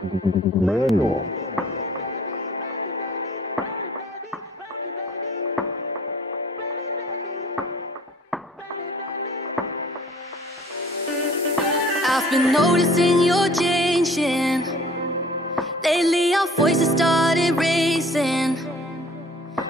Manual. I've been noticing you're changing. Lately, our voices started racing.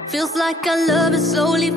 Feels like our love is slowly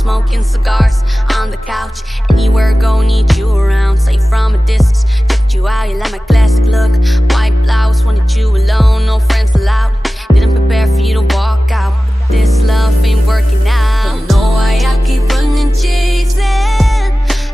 smoking cigars on the couch. Anywhere go, need you around. Safe from a distance, checked you out. You like my classic look. White blouse, wanted you alone, no friends allowed. Didn't prepare for you to walk out. This love ain't working out. Don't know why I keep running, chasing.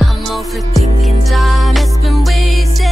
I'm overthinking time, it's been wasted.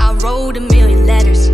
I wrote a million letters,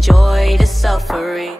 enjoy the suffering?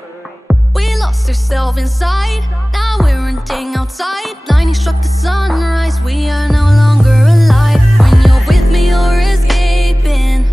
We lost ourselves inside, now we're renting outside. Lightning struck the sunrise, we are no longer alive. When you're with me, you're escaping.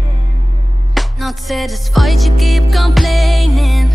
Not satisfied, you keep complaining.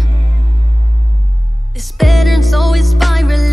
This pattern's always spiraling.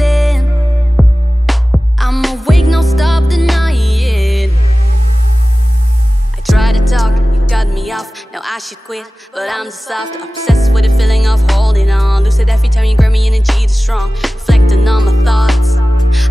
I should quit, but I'm just soft, obsessed with the feeling of holding on. Lucid every time you grab me, energy too strong. Reflecting on my thoughts,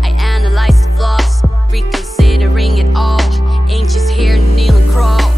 I analyze the flaws, reconsidering it all. Ain't just here kneel and crawl.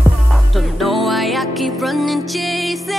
Don't know why I keep running, chasing.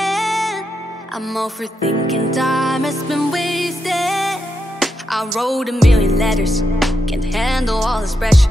I'm overthinking, time has been wasted. I wrote a million letters, can't handle all this pressure.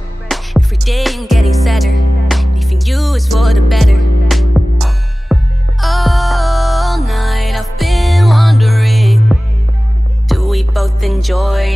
Every day I'm getting sadder, leaving you is for the better.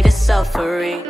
Enjoy suffering?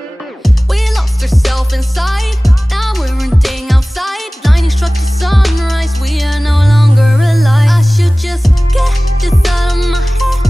We lost ourselves inside, now we're renting outside. Lightning struck the sunrise, we are no longer alive. I should just get this out of my head.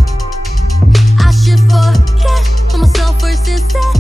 I should forget for myself first instead.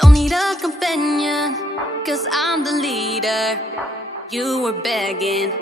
Don't need a companion, cause I'm the leader. You were begging,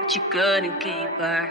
but you couldn't keep her.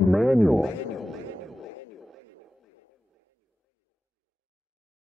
Manual.